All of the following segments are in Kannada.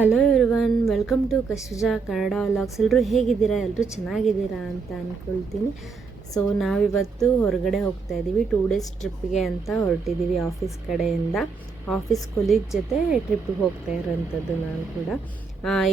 ಹಲೋ ಎವ್ರಿವನ್ ವೆಲ್ಕಮ್ ಟು ಕಶ್ವಜಾ ಕನ್ನಡ ವ್ಲಾಗ್ಸ್ ಎಲ್ಲರೂ ಹೇಗಿದ್ದೀರಾ? ಎಲ್ಲರೂ ಚೆನ್ನಾಗಿದ್ದೀರಾ ಅಂತ ಅಂದ್ಕೊಳ್ತೀನಿ ಸೊ ನಾವಿವತ್ತು ಹೊರಗಡೆ ಹೋಗ್ತಾ ಇದ್ದೀವಿ ಟೂ ಡೇಸ್ ಟ್ರಿಪ್ಗೆ ಅಂತ ಹೊರಟಿದ್ದೀವಿ ಆಫೀಸ್ ಕಡೆಯಿಂದ. ಆಫೀಸ್ ಕೊಲೀಗ್ ಜೊತೆ ಟ್ರಿಪ್ಗೆ ಹೋಗ್ತಾ ಇರೋಂಥದ್ದು ನಾನು ಕೂಡ.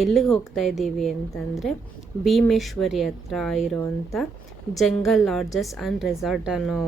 ಎಲ್ಲಿಗೆ ಹೋಗ್ತಾ ಇದ್ದೀವಿ ಅಂತಂದರೆ, ಭೀಮೇಶ್ವರಿ ಹತ್ರ ಇರೋವಂಥ ಜಂಗಲ್ ಲಾಡ್ಜಸ್ ಆ್ಯಂಡ್ ರೆಸಾರ್ಟ್ ಅನ್ನೋ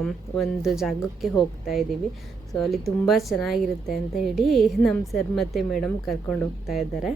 ಒಂದು ಜಾಗಕ್ಕೆ ಹೋಗ್ತಾ ಇದ್ದೀವಿ ಸೊ ಅಲ್ಲಿ ತುಂಬ ಚೆನ್ನಾಗಿರುತ್ತೆ ಅಂತ ಹೇಳಿ ನಮ್ಮ ಸರ್ ಮತ್ತು ಮೇಡಮ್ ಕರ್ಕೊಂಡು ಹೋಗ್ತಾ ಇದ್ದಾರೆ.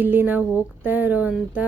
ಇಲ್ಲಿ ನಾವು ಹೋಗ್ತಾ ಇರೋವಂಥ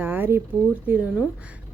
ದಾರಿ ಪೂರ್ತಿನೂ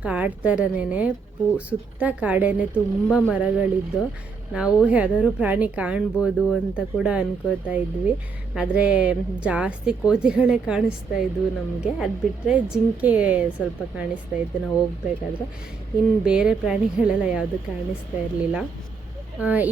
ಕಾಡು ಥರನೇ ಪೂ, ಸುತ್ತ ಕಾಡೇನೆ ತುಂಬ ಮರಗಳಿದ್ದು, ನಾವು ಯಾವ್ದಾದ್ರು ಪ್ರಾಣಿ ಕಾಣ್ಬೋದು ಅಂತ ಕೂಡ ಅನ್ಕೋತಾ ಇದ್ವಿ. ಆದರೆ ಜಾಸ್ತಿ ಕೋತಿಗಳೇ ಕಾಣಿಸ್ತಾ ಇದ್ವು ನಮಗೆ. ಅದು ಬಿಟ್ಟರೆ ಜಿಂಕೆ ಸ್ವಲ್ಪ ಕಾಣಿಸ್ತಾ ಇತ್ತು ನಾವು ಹೋಗ್ಬೇಕಾದ್ರೆ. ಇನ್ನು ಬೇರೆ ಪ್ರಾಣಿಗಳೆಲ್ಲ ಯಾವುದು ಕಾಣಿಸ್ತಾ ಇರಲಿಲ್ಲ.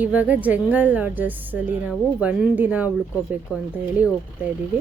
ಇವಾಗ ಜಂಗಲ್ ಲಾಡ್ಜಸ್ಸಲ್ಲಿ ನಾವು ಒಂದಿನ ಉಳ್ಕೋಬೇಕು ಅಂತ ಹೇಳಿ ಹೋಗ್ತಾ ಇದ್ದೀವಿ.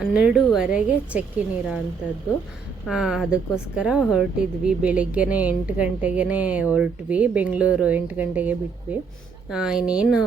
ಹನ್ನೆರಡೂವರೆಗೆ ಚೆಕ್ ಇನ್ ಇರೋ ಅಂಥದ್ದು ಅದಕ್ಕೋಸ್ಕರ ಹೊರಟಿದ್ವಿ. ಬೆಳಿಗ್ಗೆನೆ ಎಂಟು ಗಂಟೆಗೆ ಹೊರಟ್ವಿ. ಬೆಂಗಳೂರು ಎಂಟು ಗಂಟೆಗೆ ಬಿಟ್ವಿ. ಇನ್ನೇನು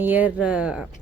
ನಿಯರ್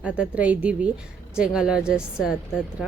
ಹತ್ತತ್ರ ಇದ್ದೀವಿ. ಜಂಗಲ್ ಲಾಡ್ಜಸ್ ಹತ್ತತ್ರ.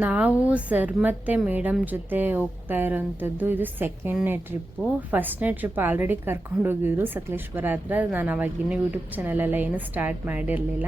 ನಾವು ಸರ್ ಮತ್ತು ಮೇಡಮ್ ಜೊತೆ ಹೋಗ್ತಾ ಇರೋವಂಥದ್ದು ಇದು ಸೆಕೆಂಡ್ನೇ ಟ್ರಿಪ್ಪು ಫಸ್ಟ್ನೇ ಟ್ರಿಪ್ ಆಲ್ರೆಡಿ ಕರ್ಕೊಂಡು ಹೋಗಿದ್ರು ಸಕಲೇಶ್ವರ ಹತ್ರ. ನಾನು ಅವಾಗಿನ್ನೂ ಯೂಟ್ಯೂಬ್ ಚಾನಲೆಲ್ಲ ಏನೂ ಸ್ಟಾರ್ಟ್ ಮಾಡಿರಲಿಲ್ಲ.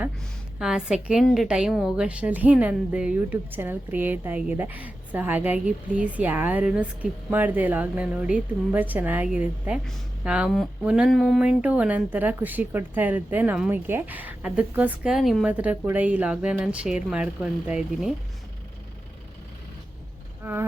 ಸೆಕೆಂಡ್ ಟೈಮ್ ಹೋಗೋಷ್ಟರಲ್ಲಿ ನಂದು ಯೂಟ್ಯೂಬ್ ಚಾನಲ್ ಕ್ರಿಯೇಟ್ ಆಗಿದೆ. ಸೊ ಹಾಗಾಗಿ ಪ್ಲೀಸ್ ಯಾರೂ ಸ್ಕಿಪ್ ಮಾಡಿದೆ ಲಾಗ್ನ ನೋಡಿ. ತುಂಬ ಚೆನ್ನಾಗಿರುತ್ತೆ. ಒಂದೊಂದು ಮೂಮೆಂಟು ಒಂದೊಂದು ಥರ ಖುಷಿ ಕೊಡ್ತಾ ಇರುತ್ತೆ ನಮಗೆ. ಅದಕ್ಕೋಸ್ಕರ ನಿಮ್ಮ ಹತ್ರ ಕೂಡ ಈ ಲಾಗ್ನ ನಾನು ಶೇರ್ ಮಾಡ್ಕೊತಾ ಇದ್ದೀನಿ.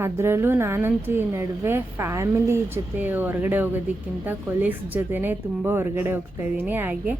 ಅದರಲ್ಲೂ ನಾನಂತೂ ಈ ನಡುವೆ ಫ್ಯಾಮಿಲಿ ಜೊತೆ ಹೊರಗಡೆ ಹೋಗೋದಕ್ಕಿಂತ ಕೊಲೀಗ್ಸ್ ಜೊತೆನೇ ತುಂಬ ಹೊರಗಡೆ ಹೋಗ್ತಾ ಇದ್ದೀನಿ. ಹಾಗೆ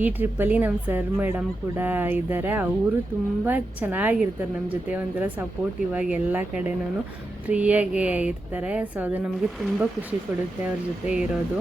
ಈ ಟ್ರಿಪ್ಪಲ್ಲಿ ನಮ್ಮ ಸರ್ ಮೇಡಮ್ ಕೂಡ ಇದ್ದಾರೆ ಅವರು ತುಂಬ ಚೆನ್ನಾಗಿರ್ತಾರೆ ನಮ್ಮ ಜೊತೆ. ಒಂಥರ ಸಪೋರ್ಟಿವ್ ಆಗಿ ಎಲ್ಲ ಕಡೆನೂ ಫ್ರೀಯಾಗೆ ಇರ್ತಾರೆ. ಸೊ ಅದು ನಮಗೆ ತುಂಬ ಖುಷಿ ಕೊಡುತ್ತೆ ಅವ್ರ ಜೊತೆ ಇರೋದು.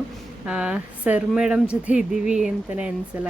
ಸರ್ ಮೇಡಮ್ ಜೊತೆ ಇದ್ದೀವಿ ಅಂತಲೇ ಅನಿಸಲ್ಲ.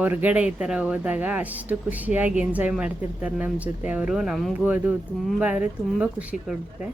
ಹೊರಗಡೆ ಈ ಥರ ಹೋದಾಗ ಅಷ್ಟು ಖುಷಿಯಾಗಿ ಎಂಜಾಯ್ ಮಾಡ್ತಿರ್ತಾರೆ ನಮ್ಮ ಜೊತೆ ಅವರು. ನಮಗೂ ಅದು ತುಂಬ ಅಂದರೆ ತುಂಬ ಖುಷಿ ಕೊಡುತ್ತೆ.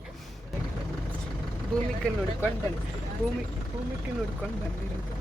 ಭೂಮಿಕ ನೋಡ್ಕೊಂಡು ಬಂದು ಭೂಮಿ ಭೂಮಿಕೆ ನೋಡ್ಕೊಂಡು ಬಂದಿರೋದು.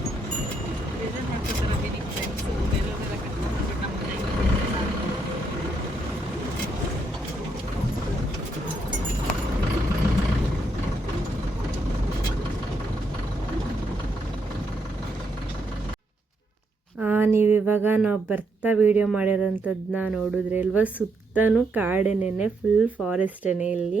ನೀವಿವಾಗ ನಾವು ಬರ್ತಾ ವಿಡಿಯೋ ಮಾಡಿರೋಂಥದ್ದನ್ನ ನೋಡಿದ್ರೆ ಅಲ್ವಾ ಸುತ್ತನೂ ಕಾಡೇನೆ ಫುಲ್ ಫಾರೆಸ್ಟೇನೆ ಇಲ್ಲಿ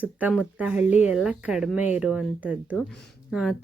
ಸುತ್ತಮುತ್ತ ಹಳ್ಳಿ ಎಲ್ಲ ಕಡಿಮೆ ಇರುವಂಥದ್ದು.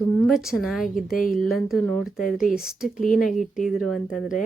ತುಂಬ ಚೆನ್ನಾಗಿದೆ. ಇಲ್ಲಂತೂ ನೋಡ್ತಾ ಇದ್ರೆ ಎಷ್ಟು ಕ್ಲೀನಾಗಿ ಇಟ್ಟಿದ್ರು ಅಂತಂದರೆ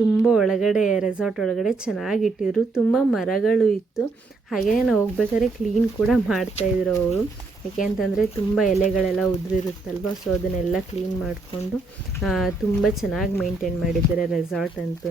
ತುಂಬ ಒಳಗಡೆ ರೆಸಾರ್ಟ್ ಒಳಗಡೆ ಚೆನ್ನಾಗಿ ಇಟ್ಟಿದ್ರು. ತುಂಬ ಮರಗಳು ಇತ್ತು. ಹಾಗೆ ನಾವು ಹೋಗ್ಬೇಕಾದ್ರೆ ಕ್ಲೀನ್ ಕೂಡ ಮಾಡ್ತಾಯಿದ್ರು ಅವರು. ಯಾಕೆ ಅಂತಂದರೆ ತುಂಬ ಎಲೆಗಳೆಲ್ಲ ಉದುರಿರುತ್ತಲ್ವ? ಸೊ ಅದನ್ನೆಲ್ಲ ಕ್ಲೀನ್ ಮಾಡಿಕೊಂಡು ತುಂಬ ಚೆನ್ನಾಗಿ ಮೇಂಟೈನ್ ಮಾಡಿದ್ದಾರೆ ರೆಸಾರ್ಟ್ ಅಂತೂ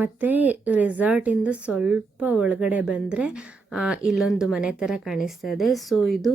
ಮತ್ತು ರೆಸಾರ್ಟಿಂದ ಸ್ವಲ್ಪ ಒಳಗಡೆ ಬಂದರೆ ಇಲ್ಲೊಂದು ಮನೆ ಥರ ಕಾಣಿಸ್ತಾ ಇದೆ. ಸೊ ಇದು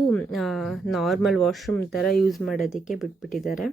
ನಾರ್ಮಲ್ ವಾಶ್ರೂಮ್ ಥರ ಯೂಸ್ ಮಾಡೋದಕ್ಕೆ ಬಿಟ್ಬಿಟ್ಟಿದ್ದಾರೆ.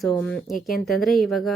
ಸೊ ಏಕೆ ಅಂತಂದರೆ ಇವಾಗ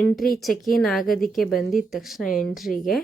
ಎಂಟ್ರಿ ಚೆಕ್ ಇನ್ ಆಗೋದಕ್ಕೆ ಬಂದಿದ್ದ ತಕ್ಷಣ ಎಂಟ್ರಿಗೆ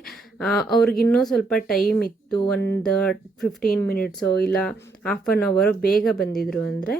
ಅವ್ರಿಗಿನ್ನೂ ಸ್ವಲ್ಪ ಟೈಮ್ ಇತ್ತು. ಒಂದು ಫಿಫ್ಟೀನ್ ಮಿನಿಟ್ಸು ಇಲ್ಲ ಹಾಫ್ ಆನ್ ಅವರು ಬೇಗ ಬಂದಿದ್ರು ಅಂದರೆ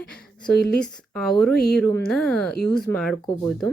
ಸೊ ಇಲ್ಲಿ ಅವರು ಈ ರೂಮ್ನ ಯೂಸ್ ಮಾಡ್ಕೋಬೋದು.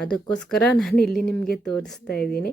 ಅದಕ್ಕೋಸ್ಕರ ನಾನು ಇಲ್ಲಿ ನಿಮಗೆ ತೋರಿಸ್ತಾ ಇದ್ದೀನಿ.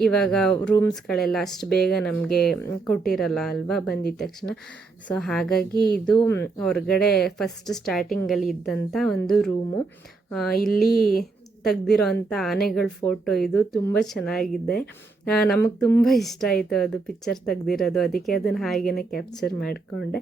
ಇವಾಗ ರೂಮ್ಸ್ಗಳೆಲ್ಲ ಅಷ್ಟು ಬೇಗ ನಮಗೆ ಕೊಟ್ಟಿರಲ್ಲ ಅಲ್ವಾ ಬಂದಿದ ತಕ್ಷಣ. ಸೊ, ಹಾಗಾಗಿ ಇದು ಹೊರಗಡೆ ಫಸ್ಟ್ ಸ್ಟಾರ್ಟಿಂಗಲ್ಲಿ ಇದ್ದಂಥ ಒಂದು ರೂಮು. ಇಲ್ಲಿ ತೆಗ್ದಿರೋ ಅಂಥ ಆನೆಗಳ ಫೋಟೋ ಇದು ತುಂಬ ಚೆನ್ನಾಗಿದೆ. ನಮಗೆ ತುಂಬ ಇಷ್ಟ ಆಯಿತು ಅದು ಪಿಕ್ಚರ್ ತೆಗ್ದಿರೋದು. ಅದಕ್ಕೆ ಅದನ್ನು ಹಾಗೇ ಕ್ಯಾಪ್ಚರ್ ಮಾಡಿಕೊಂಡೆ.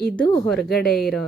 ಇದು ಹೊರಗಡೆ ಇರೋ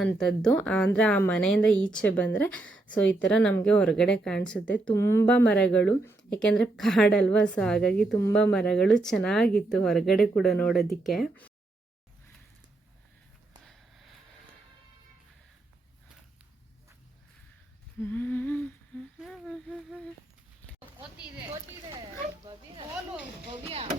ಅಂಥದ್ದು ಅಂದರೆ ಆ ಮನೆಯಿಂದ ಈಚೆ ಬಂದರೆ, ಸೊ ಈ ಥರ ನಮಗೆ ಹೊರಗಡೆ ಕಾಣಿಸುತ್ತೆ. ತುಂಬ ಮರಗಳು ಏಕೆಂದರೆ ಕಾಡಲ್ವಾ, ಸೊ ಹಾಗಾಗಿ ತುಂಬ ಮರಗಳು ಚೆನ್ನಾಗಿತ್ತು ಹೊರಗಡೆ ಕೂಡ ನೋಡೋದಕ್ಕೆ.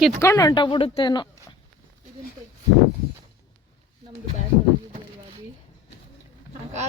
ಕಿತ್ಕೊಂಡು ಹೊಂಟೋಗ್ಬಿಡುತ್ತೇನೋ.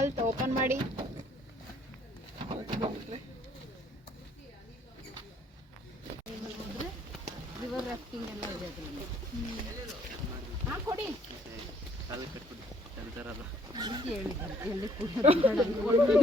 ಕಾಲ್ ಓಪನ್ ಮಾಡಿ. ಕೊಡಿ ಎಲ್ಲಿ ಕುಡಿಯೋದು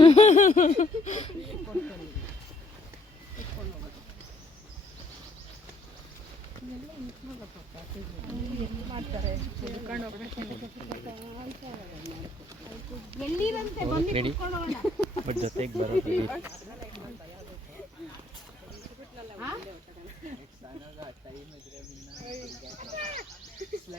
ಬಟ್ ಜೊತೆಗೆ ಬರೋದು?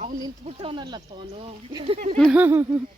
ಅವ್ನು ನಿಂತ್ಬಿಟ್ಟವನಲ್ಲ ಅವನು.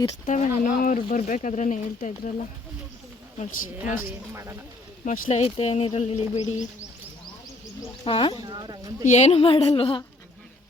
ಇರ್ತವೆ ನಾನು ಅವ್ರು ಬರ್ಬೇಕಾದ್ರೆ ಹೇಳ್ತಾ ಇದ್ರಲ್ಲ. ಮೊಸಳೆ ಐತೆ ನೀರಲ್ಲಿ ಇಳಿಬೇಡಿ. ಹಾ ಏನು ಮಾಡಲ್ವಾ?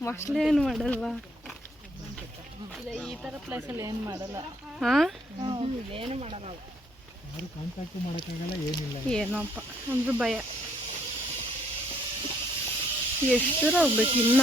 ಮೊಸಳೆ ಏನು ಮಾಡಲ್ವಾ? ಈ ಥರ ಪ್ಲೇಸಲ್ಲಿ ಏನು ಮಾಡಲ್ಲ. ಹಾ ಏನು ಮಾಡಲ್ಲ ನಾವು ಏನಪ್ಪ ಅಂದ್ರೆ ಭಯ. ಎಷ್ಟು ದೂರ ಹೋಗ್ಬೇಕು ಇನ್ನ?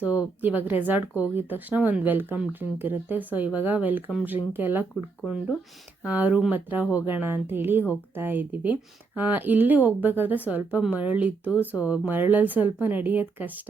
ಸೊ ಇವಾಗ ರೆಸಾರ್ಟ್ಗೆ ಹೋಗಿದ ತಕ್ಷಣ ಒಂದು ವೆಲ್ಕಮ್ ಡ್ರಿಂಕ್ ಇರುತ್ತೆ. ಸೊ ಇವಾಗ ವೆಲ್ಕಮ್ ಡ್ರಿಂಕ್ ಎಲ್ಲ ಕುಡ್ಕೊಂಡು ರೂಮ್ ಹತ್ರ ಹೋಗೋಣ ಅಂಥೇಳಿ ಹೋಗ್ತಾ ಇದ್ದೀವಿ ಇಲ್ಲಿ ಹೋಗ್ಬೇಕಾದ್ರೆ ಸ್ವಲ್ಪ ಮರಳಿತ್ತು. ಸೊ ಮರಳಲ್ಲಿ ಸ್ವಲ್ಪ ನಡೆಯೋದು ಕಷ್ಟ.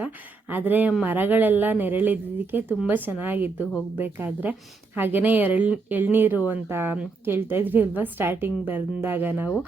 ಆದರೆ ಮರಗಳೆಲ್ಲ ನೆರಳಿದ್ದಕ್ಕೆ ತುಂಬ ಚೆನ್ನಾಗಿತ್ತು ಹೋಗಬೇಕಾದ್ರೆ. ಹಾಗೆಯೇ ಎಳ್, ಎಳ್ನೀರು ಅಂತ ಕೇಳ್ತಾ ಇದ್ವಿ ಅಲ್ವಾ ಸ್ಟಾರ್ಟಿಂಗ್ ಬಂದಾಗ ನಾವು.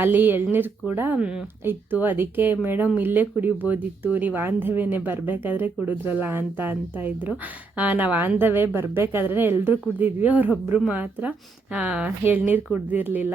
ಅಲ್ಲಿ ಎಳ್ನೀರು ಕೂಡ ಇತ್ತು. ಅದಕ್ಕೆ ಮೇಡಮ್ ಇಲ್ಲೇ ಕುಡಿಬೋದಿತ್ತು. ನೀವು ಆಂಧವೇನೆ ಬರಬೇಕಾದ್ರೆ ಬರಬೇಕಾದ್ರೆ ಕುಡಿದ್ರಲ್ಲ ಅಂತ ಅಂತ ಇದ್ರು. ನಾವು ಆನ್ ದ ವೇ ಬರಬೇಕಾದ್ರೆ ಎಲ್ಲರೂ ಕುಡ್ದಿದ್ವಿ ಅವರೊಬ್ಬರು ಮಾತ್ರ ಎಳ್ನೀರು ಕುಡ್ದಿರಲಿಲ್ಲ.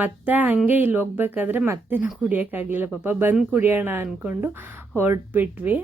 ಮತ್ತೆ ಹಾಗೆ ಇಲ್ಲಿ ಹೋಗ್ಬೇಕಾದ್ರೆ ಮತ್ತೆ ನಾವು ಕುಡಿಯೋಕ್ಕಾಗಲಿಲ್ಲ ಪಾಪ. ಬಂದು ಕುಡಿಯೋಣ ಅಂದ್ಕೊಂಡು ಹೊರಟ್ಬಿಟ್ವಿ.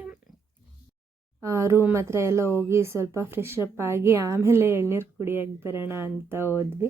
ರೂಮ್ ಹತ್ರ ಎಲ್ಲ ಹೋಗಿ ಸ್ವಲ್ಪ ಫ್ರೆಶ್ ಅಪ್ ಆಗಿ ಆಮೇಲೆ ಎಳ್ನೀರು ಕುಡಿಯೋಕ್ಕೆ ಬರೋಣ ಅಂತ ಹೋದ್ವಿ.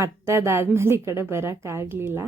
ಮತ್ತೆ ಅದಾದಮೇಲೆ ಈ ಕಡೆ ಬರೋಕ್ಕಾಗಲಿಲ್ಲ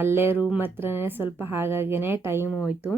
ಅಲ್ಲೇ ರೂಮ್ ಹತ್ರನೇ ಸ್ವಲ್ಪ ಹಾಗಾಗೇ ಟೈಮ್ ಹೋಯ್ತು.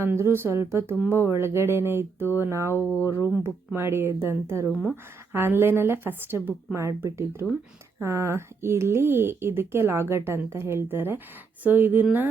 ಅಂದರೂ ಸ್ವಲ್ಪ ತುಂಬ ಒಳಗಡೆನೇ ಇತ್ತು. ನಾವು ರೂಮ್ ಬುಕ್ ಮಾಡಿದಂಥ ರೂಮು ಆನ್ಲೈನಲ್ಲೇ ಫಸ್ಟೇ ಬುಕ್ ಮಾಡಿಬಿಟ್ಟಿದ್ರು. ಇಲ್ಲಿ ಇದಕ್ಕೆ ಲಾಗಟ್ ಅಂತ ಹೇಳ್ತಾರೆ. ಸೊ ಇದನ್ನು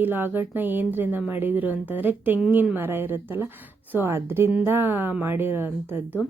ಈ ಲಾಗಟ್ನ ಏನರಿಂದ ಮಾಡಿದರು ಅಂತಂದರೆ ತೆಂಗಿನ ಮರ ಇರುತ್ತಲ್ಲ ಸೊ ಅದರಿಂದ ಮಾಡಿರೋ ಅಂಥದ್ದು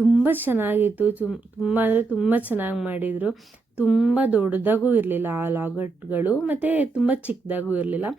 ತುಂಬ ಚೆನ್ನಾಗಿತ್ತು. ತುಂಬ ಅಂದರೆ ತುಂಬ ಚೆನ್ನಾಗಿ ಮಾಡಿದರು. ತುಂಬ ದೊಡ್ಡದಾಗೂ ಇರಲಿಲ್ಲ ಆ ಲಾಗಟ್ಗಳು, ಮತ್ತು ತುಂಬ ಚಿಕ್ಕದಾಗೂ ಇರಲಿಲ್ಲ.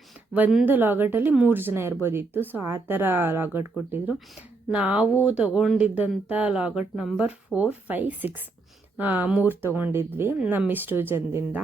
ಒಂದು ಲಾಗಟಲ್ಲಿ ಮೂರು ಜನ ಇರ್ಬೋದಿತ್ತು ಸೊ ಆ ಥರ ಲಾಗಟ್ ಕೊಟ್ಟಿದ್ರು. ನಾವು ತಗೊಂಡಿದ್ದಂಥ log hut number four five six ಮೂರು ತೊಗೊಂಡಿದ್ವಿ ನಮ್ಮಿಷ್ಟು ಜನದಿಂದ.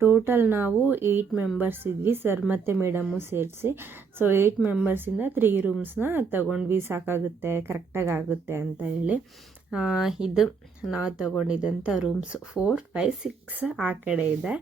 ಟೋಟಲ್ ನಾವು ಏಯ್ಟ್ ಮೆಂಬರ್ಸ್ ಇದ್ವಿ ಸರ್ ಮತ್ತು ಮೇಡಮ್ಮು ಸೇರಿಸಿ. ಸೊ ಏಯ್ಟ್ ಮೆಂಬರ್ಸಿಂದ ತ್ರೀ ರೂಮ್ಸ್ನ ತಗೊಂಡ್ವಿ, ಸಾಕಾಗುತ್ತೆ ಕರೆಕ್ಟಾಗಿ ಆಗುತ್ತೆ ಅಂತ ಹೇಳಿ. ಇದು ನಾವು ತಗೊಂಡಿದ್ದಂಥ ರೂಮ್ಸ್ ಫೋರ್ ಫೈವ್ ಸಿಕ್ಸ್ ಆ ಕಡೆ ಇದೆ.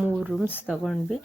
ಮೂರು ರೂಮ್ಸ್ ತಗೊಂಡ್ವಿ.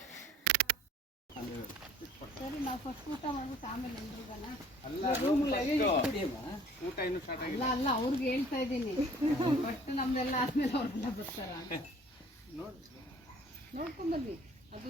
ಅಲ್ಲ ಅಲ್ಲ ಅವ್ರಿಗೆ ಹೇಳ್ತಾ ಇದ್ದೀನಿ. ಫಸ್ಟ್ ನಮ್ದೆಲ್ಲ ಆದ್ಮೇಲೆ ಅವ್ರೆಲ್ಲ ಬರ್ತಾರ? ಅಂತ ನೋಡ್ಕೊಂಡ್ ಬನ್ನಿ. ಅದು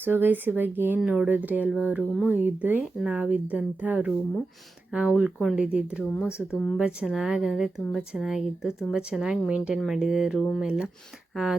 ಸೊ ಗೈಸ್ ಇವಾಗ ಏನು ನೋಡಿದ್ರಿ ಅಲ್ವಾ? ರೂಮು ಇದೇ ನಾವಿದ್ದಂಥ ರೂಮು. ಉಳ್ಕೊಂಡಿದ್ದಿದ್ದು ರೂಮು. ಸೊ ತುಂಬ ಚೆನ್ನಾಗಿ, ಅಂದರೆ ತುಂಬ ಚೆನ್ನಾಗಿತ್ತು. ತುಂಬ ಚೆನ್ನಾಗಿ ಮೇಂಟೈನ್ ಮಾಡಿದೆ ರೂಮ್ ಎಲ್ಲ.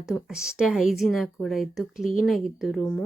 ತು, ಅಷ್ಟೇ ಹೈಜಿನಾಗಿ ಕೂಡ ಇತ್ತು. ಕ್ಲೀನಾಗಿತ್ತು ರೂಮು.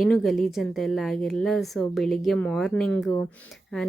ಏನು ಗಲೀಜು ಅಂತ ಎಲ್ಲ ಆಗಿರಲ್ಲ ಸೊ ಬೆಳಿಗ್ಗೆ ಮಾರ್ನಿಂಗು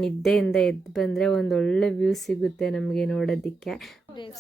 ನಿದ್ದೆಯಿಂದ ಎದ್ದು ಬಂದರೆ ಒಂದೊಳ್ಳೆ ವ್ಯೂ ಸಿಗುತ್ತೆ ನಮಗೆ ನೋಡೋದಕ್ಕೆ.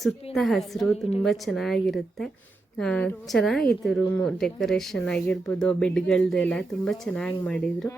ಸುತ್ತ ಹಸಿರು ತುಂಬ ಚೆನ್ನಾಗಿರುತ್ತೆ. ಚೆನ್ನಾಗಿತ್ತು ರೂಮು ಡೆಕೋರೇಷನ್ ಆಗಿರ್ಬೋದು ಬೆಡ್ಗಳದ್ದೆಲ್ಲ ತುಂಬ ಚೆನ್ನಾಗಿ ಮಾಡಿದರು.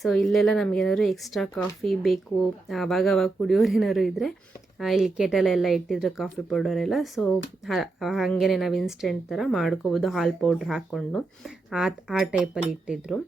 ಸೊ ಇಲ್ಲೆಲ್ಲ ನಮಗೇನಾದ್ರು ಎಕ್ಸ್ಟ್ರಾ ಕಾಫಿ ಬೇಕು ಆವಾಗ ಅವಾಗ ಕುಡಿಯೋರು ಏನಾದ್ರು ಇದ್ದರೆ ಇಲ್ಲಿ ಕೆಟಲೆಲ್ಲ ಇಟ್ಟಿದ್ರು ಕಾಫಿ ಪೌಡರ್ ಎಲ್ಲ. ಸೊ ಹಾಗೇ ನಾವು ಇನ್ಸ್ಟೆಂಟ್ ಥರ ಮಾಡ್ಕೋಬೋದು, ಹಾಲು ಪೌಡ್ರ್ ಹಾಕ್ಕೊಂಡು ಆ ಆ ಟೈಪಲ್ಲಿ ಇಟ್ಟಿದ್ರು.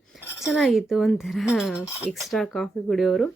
ಚೆನ್ನಾಗಿತ್ತು ಒಂಥರ ಎಕ್ಸ್ಟ್ರಾ ಕಾಫಿ ಕುಡಿಯೋರು.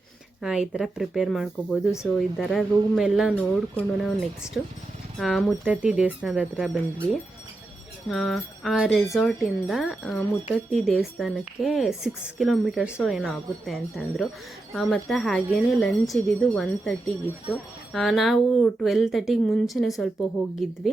ಈ ಥರ ಪ್ರಿಪೇರ್ ಮಾಡ್ಕೋಬೋದು. ಸೊ ಈ ಥರ ರೂಮ್ ಎಲ್ಲ ನೋಡಿಕೊಂಡು ನಾವು ನೆಕ್ಸ್ಟು ಮುತ್ತತ್ತಿ ದೇವಸ್ಥಾನದ ಹತ್ರ ಬಂದ್ವಿ. ಆ, ರೆಸಾರ್ಟಿಂದ ಮುತ್ತತ್ತಿ ದೇವಸ್ಥಾನಕ್ಕೆ ಸಿಕ್ಸ್ ಕಿಲೋಮೀಟರ್ಸು ಏನೋ ಆಗುತ್ತೆ ಅಂತಂದರು. ಮತ್ತು ಹಾಗೇ ಲಂಚ್ ಇದ್ದಿದ್ದು ಒನ್ ತರ್ಟಿಗಿತ್ತು ನಾವು ಟ್ವೆಲ್ ತರ್ಟಿಗೆ ಮುಂಚೆನೇ ಸ್ವಲ್ಪ ಹೋಗಿದ್ವಿ.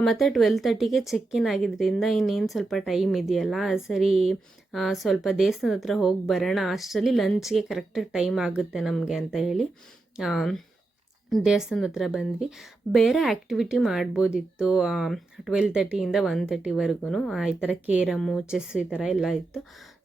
ಮತ್ತು ಟ್ವೆಲ್ ತರ್ಟಿಗೆ ಚೆಕ್ ಇನ್ ಆಗಿದ್ದರಿಂದ ಇನ್ನೇನು ಸ್ವಲ್ಪ ಟೈಮ್ ಇದೆಯಲ್ಲ ಸರಿ ಸ್ವಲ್ಪ ದೇವಸ್ಥಾನದ ಹತ್ರ ಹೋಗಿ ಬರೋಣ ಅಷ್ಟರಲ್ಲಿ ಲಂಚ್ಗೆ ಕರೆಕ್ಟಾಗಿ ಟೈಮ್ ಆಗುತ್ತೆ ನಮಗೆ ಅಂತ ಹೇಳಿ. ದೇವಸ್ಥಾನದ ಹತ್ರ ಬಂದ್ವಿ. ಬೇರೆ ಆ್ಯಕ್ಟಿವಿಟಿ ಮಾಡ್ಬೋದಿತ್ತು ಟ್ವೆಲ್ ತರ್ಟಿಯಿಂದ ಒನ್ ತರ್ಟಿವರೆಗೂ ಈ ಥರ ಕೇರಮ್ಮು ಚೆಸ್ ಈ ಥರ ಎಲ್ಲ ಇತ್ತು.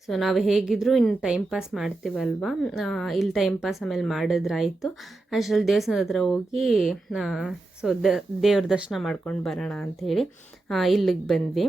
ಸೊ ನಾವು ಹೇಗಿದ್ರೂ ಇನ್ನು ಟೈಮ್ ಪಾಸ್ ಮಾಡ್ತೀವಲ್ವ? ಇಲ್ಲಿ ಟೈಮ್ ಪಾಸ್ ಆಮೇಲೆ ಮಾಡಿದ್ರಾಯಿತು. ಅಷ್ಟರಲ್ಲಿ ದೇವಸ್ಥಾನದ ಹತ್ರ ಹೋಗಿ ಸೊ ದ, ದೇವ್ರ ದರ್ಶನ ಮಾಡ್ಕೊಂಡು ಬರೋಣ ಅಂಥೇಳಿ ಇಲ್ಲಿಗೆ ಬಂದ್ವಿ.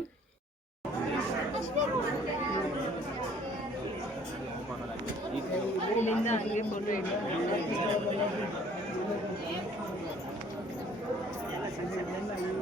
맨날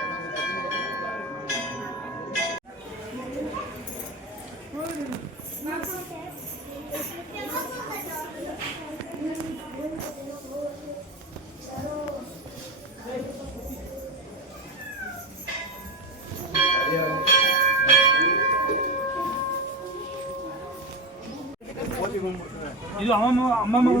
ಇದು ಅಮ್ಮಮ್ಮ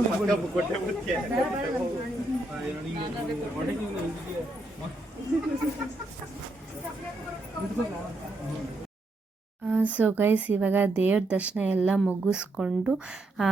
ಸೊ ಗೈಸ್ ಇವಾಗ ದೇವ್ರ ದರ್ಶನ ಎಲ್ಲ ಮುಗಿಸ್ಕೊಂಡು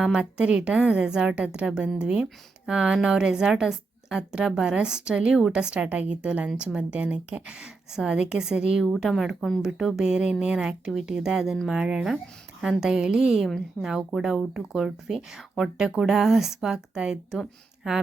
ಮತ್ತೆ ರಿಟರ್ನ್ ರೆಸಾರ್ಟ್ ಹತ್ರ ಬಂದ್ವಿ. ನಾವು ರೆಸಾರ್ಟ್ ಹತ್ರ ಬರೋಷ್ಟರಲ್ಲಿ ಊಟ ಸ್ಟಾರ್ಟ್ ಆಗಿತ್ತು ಲಂಚ್ ಮಧ್ಯಾಹ್ನಕ್ಕೆ. ಸೊ ಅದಕ್ಕೆ ಸರಿ ಊಟ ಮಾಡ್ಕೊಂಡ್ಬಿಟ್ಟು ಬೇರೆ ಇನ್ನೇನು ಆ್ಯಕ್ಟಿವಿಟಿ ಇದೆ ಅದನ್ನು ಮಾಡೋಣ ಅಂತ ಹೇಳಿ ನಾವು ಕೂಡ ಊಟಕ್ಕೆ ಹೊರಟ್ವಿ. ಹೊಟ್ಟೆ ಕೂಡ ಹಸ್ವಾಗ್ತಾ ಇತ್ತು.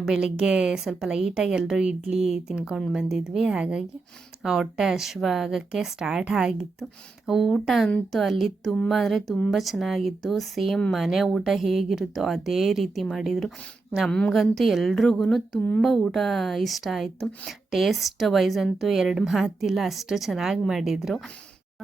ಬೆಳಿಗ್ಗೆ ಸ್ವಲ್ಪ ಲೈಟಾಗಿ ಎಲ್ಲರೂ ಇಡ್ಲಿ ತಿನ್ಕೊಂಡು ಬಂದಿದ್ವಿ. ಹಾಗಾಗಿ ಹೊಟ್ಟೆ ಹಶ್ವಾಗಕ್ಕೆ ಸ್ಟಾರ್ಟ್ ಆಗಿತ್ತು. ಊಟ ಅಂತೂ ಅಲ್ಲಿ ತುಂಬ, ಅಂದರೆ ತುಂಬ ಚೆನ್ನಾಗಿತ್ತು. ಸೇಮ್ ಮನೆ ಊಟ ಹೇಗಿರುತ್ತೋ ಅದೇ ರೀತಿ ಮಾಡಿದರು. ನಮಗಂತೂ ಎಲ್ರಿಗೂ ತುಂಬ ಊಟ ಇಷ್ಟ ಆಯಿತು. ಟೇಸ್ಟ್ ವೈಸ್ ಅಂತೂ ಎರಡು ಮಾತಿಲ್ಲ, ಅಷ್ಟು ಚೆನ್ನಾಗಿ ಮಾಡಿದರು.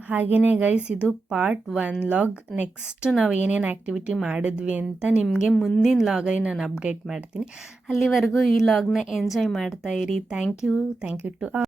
ಹಾಗೆಯೇ ಗೈಸ್ ಇದು ಪಾರ್ಟ್ ಒನ್ ಲಾಗ್ ನೆಕ್ಸ್ಟ್ ನಾವು ಏನೇನು ಆ್ಯಕ್ಟಿವಿಟಿ ಮಾಡಿದ್ವಿ ಅಂತ ನಿಮಗೆ ಮುಂದಿನ ಲಾಗಲ್ಲಿ ನಾನು ಅಪ್ಡೇಟ್ ಮಾಡ್ತೀನಿ. ಅಲ್ಲಿವರೆಗೂ ಈ ಲಾಗ್ನ ಎಂಜಾಯ್ ಮಾಡ್ತಾ ಇರಿ. Thank you thank you to